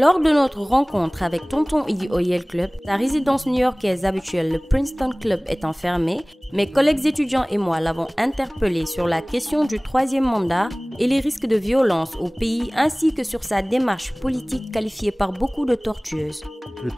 Lors de notre rencontre avec Tonton Iggy Oyel Club, sa résidence new-yorkaise habituelle, le Princeton Club, est enfermée, mes collègues étudiants et moi l'avons interpellé sur la question du troisième mandat et les risques de violence au pays ainsi que sur sa démarche politique qualifiée par beaucoup de tortueuse. Que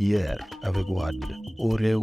hier avec Wad aurait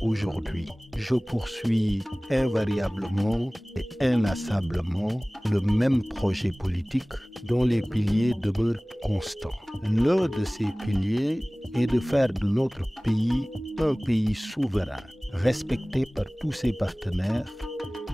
aujourd'hui. Je poursuis invariablement et inassablement le même projet politique dont les piliers demeurent constants. L'un de ces piliers est de faire de notre pays un pays souverain, respecté par tous ses partenaires,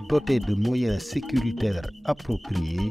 doté de moyens sécuritaires appropriés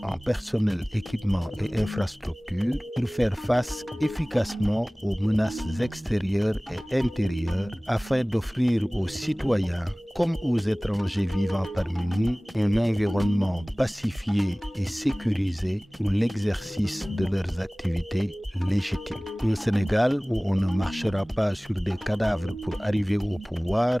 en personnel, équipement et infrastructures pour faire face efficacement aux menaces extérieures et intérieures afin d'offrir aux citoyens comme aux étrangers vivant parmi nous un environnement pacifié et sécurisé pour l'exercice de leurs activités légitimes. Un Sénégal où on ne marchera pas sur des cadavres pour arriver au pouvoir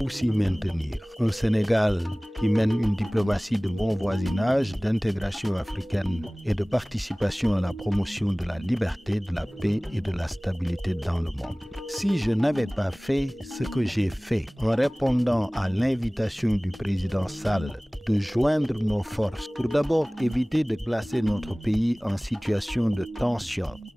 ou s'y maintenir. Un Sénégal qui mène une diplomatie de bon voisinage, d'intégration africaine et de participation à la promotion de la liberté, de la paix et de la stabilité dans le monde. Si je n'avais pas fait ce que j'ai fait en répondant à l'invitation l'invitation du président Sall de joindre nos forces pour d'abord éviter de placer notre pays en situation de tension,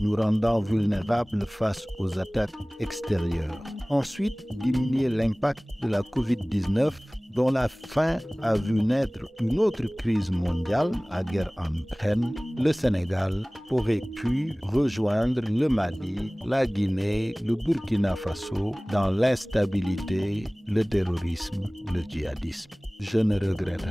nous rendant vulnérables face aux attaques extérieures. Ensuite, diminuer l'impact de la COVID-19 dont la fin a vu naître une autre crise mondiale, à guerre en Ukraine, le Sénégal aurait pu rejoindre le Mali, la Guinée, le Burkina Faso dans l'instabilité, le terrorisme, le djihadisme. Je ne regrette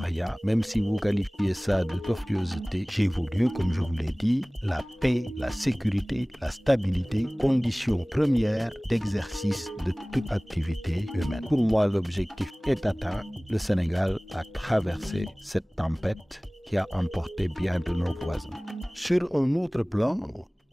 rien, même si vous qualifiez ça de tortuosité. J'ai voulu, comme je vous l'ai dit, la paix, la sécurité, la stabilité, condition première d'exercice de toute activité humaine. Pour moi, l'objectif est atteint. Le Sénégal a traversé cette tempête qui a emporté bien de nos voisins. Sur un autre plan,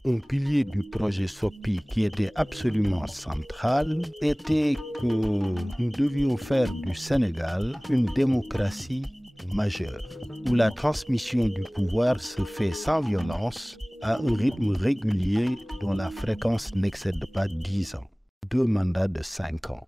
un pilier du projet SOPI qui était absolument central était que nous devions faire du Sénégal une démocratie majeure, où la transmission du pouvoir se fait sans violence, à un rythme régulier dont la fréquence n'excède pas 10 ans, deux mandats de 5 ans.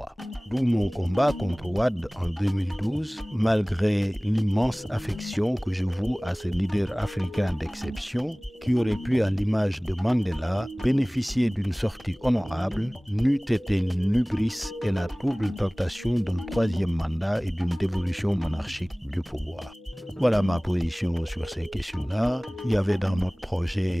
D'où mon combat contre Ouad en 2012, malgré l'immense affection que je voue à ce leader africain d'exception, qui aurait pu, à l'image de Mandela, bénéficier d'une sortie honorable, n'eût été l'ubris et la double tentation d'un troisième mandat et d'une dévolution monarchique du pouvoir. Voilà ma position sur ces questions-là. Il y avait dans notre projet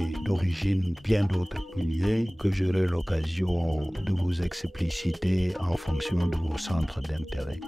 d'origine bien d'autres piliers que j'aurai l'occasion de vous expliciter en fonction de vos centres d'intérêt.